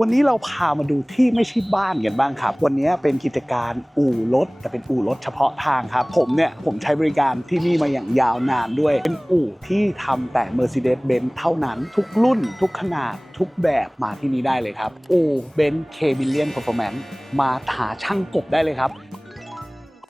วันนี้เราพามาดูที่ไม่ใช่บ้านกันบ้างครับ วันนี้เป็นกิจการอู่รถแต่เป็นอู่รถเฉพาะทางครับ ผมเนี่ยผมใช้บริการที่นี่มาอย่างยาวนานด้วย เป็นอู่ที่ทำแต่ Mercedes-Benz เท่านั้นทุกรุ่น ทุกขนาดทุกแบบมาที่นี่ได้เลยครับ อู่ Benz K Billion Performance มาหาช่างกบได้เลยครับ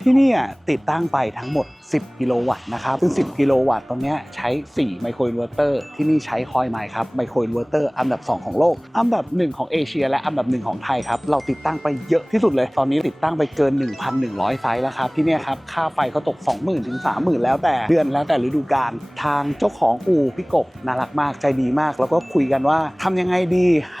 ที่นี่อะติดตั้งไปทั้งหมด 10 กิโลวัตต์นะครับ ซึ่ง 10 กิโลวัตต์ตรงนี้ใช้ 4 ไมโครอินเวอร์เตอร์ ที่นี่ใช้คอยไมครับ ไมโครอินเวอร์เตอร์อันดับ 2 ของโลก อันดับ 1 ของเอเชีย และอันดับ 1 ของไทยครับ เราติดตั้งไปเยอะที่สุดเลย ตอนนี้ติดตั้งไปเกิน 1,100 ไซส์แล้วครับ ที่นี่ครับ ค่าไฟเขาตก 20,000 ถึง 30,000 แล้วแต่เดือนแล้วแต่ฤดูกาล ทางเจ้าของอู่พี่กบน่ารักมาก ใจดีมาก แล้วก็คุยกันว่าทำยังไงดีใ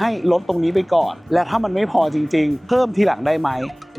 ห้ลดตรงนี้ไปก่อน และถ้ามันไม่พอจริง ๆ เพิ่มทีหลังได้ไหม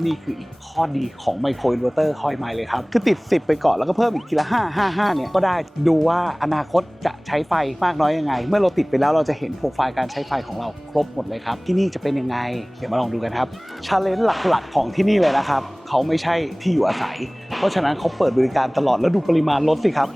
นี่คืออีกข้อดีของไมโครอินเวอร์เตอร์คอยไมเลยครับคือติด 10 ไปก่อนแล้วก็เพิ่มอีกทีละ 5 5 5เนี่ยก็ได้ดูว่าอนาคตจะใช้ไฟมากน้อยยังไง เมื่อเราติดไปแล้วเราจะเห็นโปรไฟล์การใช้ไฟของเราครบหมดเลยครับ ที่นี่จะเป็นยังไง เดี๋ยวมาลองดูกันครับชาเลนจ์หลักๆ ของที่นี่เลยนะครับเขาไม่ใช่ที่อยู่อาศัย เพราะฉะนั้นเขาเปิดบริการตลอดแล้วดูปริมาณรถสิครับ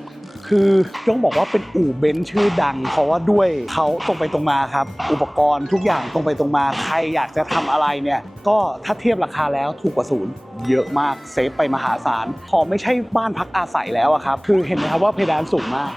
คือต้องบอกว่าเป็นอู่เบนซ์ชื่อดัง เพราะว่าด้วยเขาตรงไปตรงมาครับ อุปกรณ์ทุกอย่างตรงไปตรงมา ใครอยากจะทำอะไรเนี่ย ก็ถ้าเทียบราคาแล้วถูกกว่าศูนย์เยอะมากเซฟไปมหาศาล พอไม่ใช่บ้านพักอาศัยแล้วอะครับ คือเห็นไหมครับว่าเพดานสูงมาก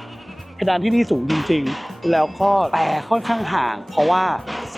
เพดานที่นี่สูงจริง ๆ แล้วก็แต่ค่อนข้างห่าง เพราะว่า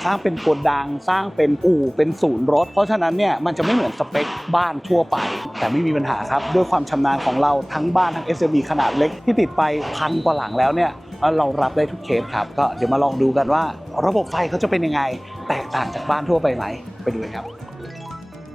ร้างเป็นโกดัง สร้างเป็นอู่เป็นศูนย์รถ เพราะฉะนั้นเนี่ยมันจะไม่เหมือนสเปคบ้านทั่วไป แต่ไม่มีปัญหาครับ ด้วยความชำนาญของเราทั้งบ้านทั้ง SUV ขนาดเล็กที่ติดไปพันกว่าหลังแล้วเนี่ยเรารับได้ทุกเคสครับ ก็เดี๋ยวมาลองดูกันว่า ระบบไฟเขาจะเป็นยังไง แตกต่างจากบ้านทั่วไปไหมไปดูกันครับ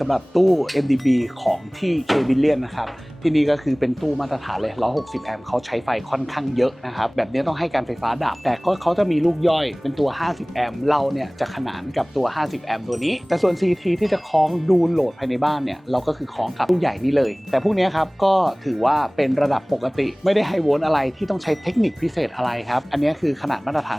สำหรับตู้ MDB ของที่ k b i l l i o n นะครับ ที่นี่ก็คือเป็นตู้มาตรฐานเลย 160 แอมป์เขาใช้ไฟค่อนข้างเยอะนะครับ แบบนี้ต้องให้การไฟฟ้าดับ แต่ก็เขาจะมีลูกย่อยเป็นตัว 50 แอมป์เราเนี่ยจะขนานกับตัว 50 แอมป์ตัวนี้ แต่ส่วน CT ที่จะคล้องดูโหลดภายในบ้านเนี่ยเราก็คือคล้องกับตู้ใหญ่นี่เลย แต่พวกนี้ครับก็ถือว่าเป็นระดับปกติ ไม่ได้ไฮโวลต์อะไรที่ต้องใช้เทคนิคพิเศษอะไรครับอันนี้คือขนาดมาตรฐาน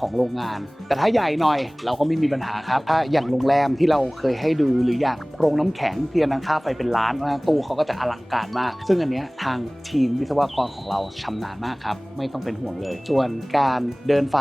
ของโรงงาน แต่ถ้าใหญ่หน่อยเราก็ไม่มีปัญหาครับถ้าอย่างโรงแรมที่เราเคยให้ดูหรืออย่างโรงน้ำแข็งที่อนนั้นค่าไฟเป็นล้านนะตู้เขาก็จะอลังการมาก ซึ่งอันเนี้ยทางทีมวิศวกรของเราชำนาญมากครับ ไม่ต้องเป็นห่วงเลย ส่วนการเดินไฟ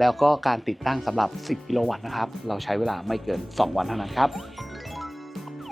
แล้วก็การติดตั้งสำหรับ 10 กิโลวัตต์นะครับ เราใช้เวลาไม่เกิน 2 วันเท่านั้นครับ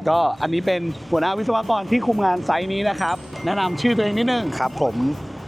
ก็อันนี้เป็นหัวหน้าวิศวกรที่คุมงานไซต์นี้นะครับ แนะนำชื่อตัวเองนิดนึงครับ ผม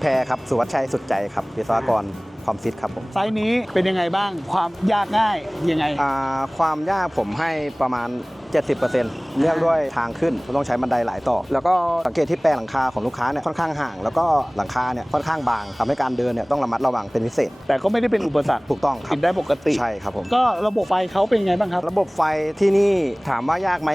แพรครับสุวัชชัยสุดใจครับ วิศวกรความฟิตครับผมไซต์นี้เป็นยังไงบ้างความยากง่ายยังไงอ่าความยากผมให้ประมาณ 70%เนื่องด้วยทางขึ้นต้องใช้บันไดหลายต่อ แล้วก็สังเกตที่แปลงหลังคาของลูกค้าเนี่ยค่อนข้างห่าง แล้วก็หลังคาเนี่ยค่อนข้างบางทำให้การเดินเนี่ยต้องระมัดระวังเป็นพิเศษ แต่ก็ไม่ได้เป็นอุปสรรคถูกต้องครัติบดได้ปกติใช่ครับผมก็ระบบไฟเขาเป็นยังไงบ้างครับ ระบบไฟที่นี่ถามว่ายากไหม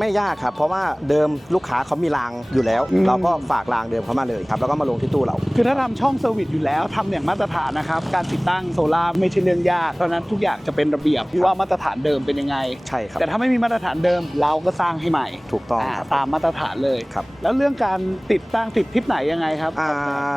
ไม่ยากครับ เพราะว่าเดิมลูกค้าเขามีรางอยู่แล้วอืมเราก็ฝากรางเดิมเขามาเลยครับแล้วก็มาลงที่ตู้เรา คือถ้าทำช่องเซอร์วิสอยู่แล้วทำอย่างมาตรฐานนะครับการติดตั้งโซลาร์ไม่ใช่เรื่องยากเพราะฉะนั้นทุกอย่างจะเป็นระเบียบที่ว่ามาตรฐานเดิมเป็นยังไงใช่ครับแต่ถ้าไม่มีมาตรฐานเดิมเราก็สร้างให้ใหม่ถูกต้องอ่าครับ ตามมาตรฐานเลย ครับ แล้วเรื่องการติดตั้งติดทิศไหนยังไงครับ อ่า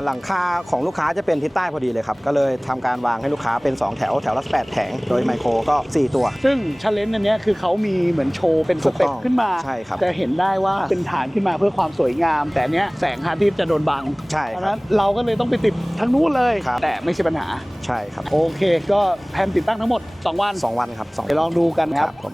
หลังคาของลูกค้าจะเป็นทิศใต้พอดีเลยครับ ก็เลยทำการวางให้ลูกค้าเป็น 2 แถวแถวละ8แผงโดยไมโครก็ 4 ตัว ซึ่งชาเลนจ์อันเนี้ยคือเขามีเหมือนโชว์เป็นสถูกเต็ปต้องขึ้นมาใช่ครับ จะเห็นได้ว่าเป็นฐานขึ้นมาเพื่อความสวยงาม แต่อันเนี้ยแสงฮาร์ดดิสก์จะโดนบังใช่เพราะคฉะรับนั้นเราก็เลยต้องไปติดทั้งนู้นเลย ครับ แต่ไม่ใช่ปัญหา ใช่ครับโอเค ก็แผนติดตั้งทั้งหมด 2 วัน2วันครับสองเดี๋ยวลองดูกันครับผม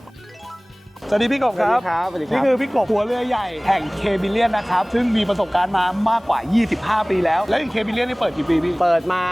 สวัสดีพี่กบครับ สวัสดีคนี่รับคือพี่กบหัวเรือใหญ่แห่งเคบิเลียนนะครับ ซึ่งมีประสบการณ์มามากกว่า 25 ปีแล้ว แล้วอย่างเคบิเลียนนี่เปิดกี่ปีพี่ เปิดมา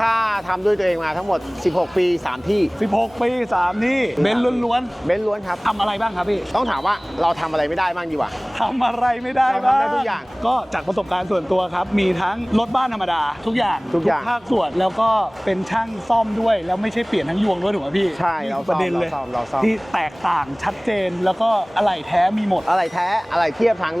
ถ้าทำด้วยตัวเองมาทั้งหมด 16 ปี 3 ที่ 16 ปี 3 นี่เบนซ์ล้วนเบนซ์ล้วนครับ ๆทำอะไรบ้างครับพี่ ต้องถามว่าเราทำอะไรไม่ได้บ้างดีกว่า ทำอะไรไม่ได้เราทำบ้างได้ทุกอย่างก็จากประสบการณ์ส่วนตัวครับ มีทั้งรถบ้านธรรมดา ทุกอย่างทุกอย่างภาคส่วนแล้วก็เป็นช่างซ่อมด้วย แล้วไม่ใช่เปลี่ยนทั้งยวงด้วยถูกไหมพี่ใช่นี่เราคือประเด็นเลยซ่อมเราซ่อม ที่แตกต่างชัดเจนแล้วก็อะไรแท้มีหมด อะไรแท้อะไรเทียบทางเ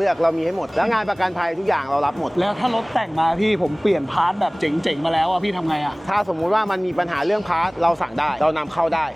ลือกเรามีให้หมด แล้วงานประกันภัยทุกอย่างเรารับหมด แล้วถ้ารถแต่งมาพี่ผมเปลี่ยนพาร์ทแบบเจ๋งๆมาแล้วอะพี่ทำไงอะถ้าสมมุติว่ามันมีปัญหาเรื่องพาร์ทเราสั่งได้ เรานำเข้าได้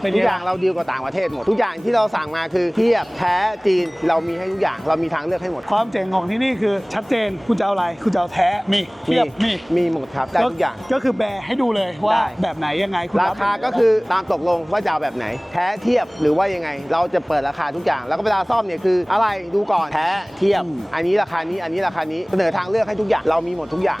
เป็นทุกไงอย่างเราดีลกับต่างประเทศหมด ทุกอย่างที่เราสั่งมาคือเทียบแท้จีนเรามีให้ทุกอย่างเรามีทางเลือกให้หมดความเจ๋งของที่นี่คือชัดเจนคุณจะเอาอะไรคุณจะเอาแท้มีเทียบมีมีหมดครับได้ทุกอย่าง ก็คือแบร์ให้ดูเลยว่าได้ แบบไหนยังไงคุณราบคาก็คือตามตกลงว่าจะเอาแบบไหน แท้เทียบหรือว่ายังไง เราจะเปิดราคาทุกอย่าง แล้วก็เวลาซ่อมเนี่ยคือ อะไรดูก่อนแท้เทียบ อันนี้ราคานี้อันนี้ราคานี้เสนอทางเลือกให้ทุกอย่างเรามีหมดทุกอย่าง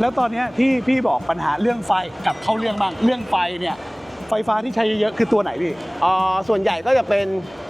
แล้วตอนเนี้ยที่พี่บอกปัญหาเรื่องไฟกับเข้าเรื่องบ้างเรื่องไฟเนี่ยไฟฟฟ้าที่ใช้เยอะๆคือตัวไหนพี่อ่าส่วนใหญ่ก็จะเป็น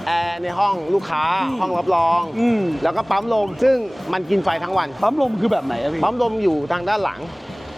แอร์ในห้องลูกค้าอืมห้องรับรอง อืม แล้วก็ปั๊มลม ซึ่งมันกินไฟทั้งวัน ปั๊มลมคือแบบไหนอะพี่ ปั๊มลมอยู่ทางด้านหลัง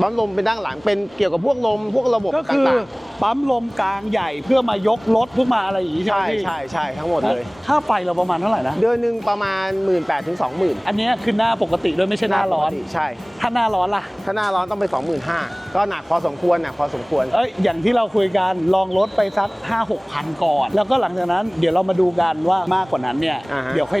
ปั๊มลมเป็นด้านหลังเป็นเกี่ยวกับพวกลมพวกระบบก็คือต่างปั๊มลมกลางใหญ่เพื่อมายกรถเพื่อมาอะไรอย่างนี้ๆใช่ไหใช่มพี่ใช่ใช่ทั้งหมดเลยค่าไฟเราประมาณเท่าไหร่นะเดือนหนึ่งประมาณ 1 8ื่นถึงสองหมื่นอันเนี้ยคือหน้าปกติด้วยไม่ใช่หน้าร้อน ใช่ ถ้าหน้าร้อนล่ะ ถ้าหน้าร้อนต้องไป 25,000ก็หนักพอสมควรหนักพอสมควร เอ้ยอย่างที่เราคุยกันลองลดไปสัก 5 6พันก่อน แล้วก็หลังจากนั้นเดี๋ยวเรามาดูกันว่ามากกว่านั้นเนี่ย อ่าฮะ เดี๋ยวค่อ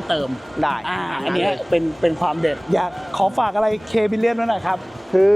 ยเติมได้อ่าตามอันนั้นเนี้ยเลยเป็นเป็นความเด็ดอยากขอฝากอะไรเคบิเลียนไว้หน่อยครับ คือ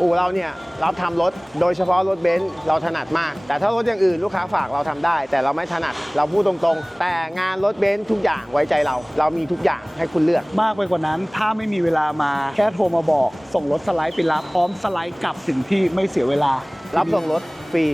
อู่เราเนี่ยรับทำรถโดยเฉพาะรถเบนซ์เราถนัดมาก แต่ถ้ารถอย่างอื่นลูกค้าฝากเราทำได้ แต่เราไม่ถนัดเราพูดตรงๆ แต่งานรถเบนซ์ทุกอย่างไว้ใจเรา เรามีทุกอย่างให้คุณเลือก มากไปกว่านั้น ถ้าไม่มีเวลามาแค่โทรมาบอก ส่งรถสไลด์ไปรับพร้อมสไลด์กลับถึงที่ไม่เสียเวลา รับส่งรถฟรี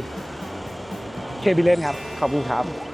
เคบิเลียนครับขอบคุณครับ